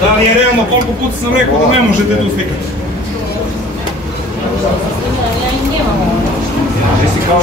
Da li je realno koliko puta sam rekao da ne možete tu slikati?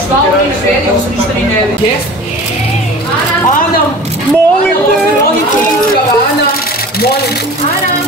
Šta oni želi, ništa ni ne vidi. Ana, molim te! Molim te, izjava, Ana, molim te. Ana!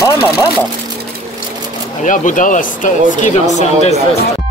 Mama, mama! A ja budala skidam 70 200.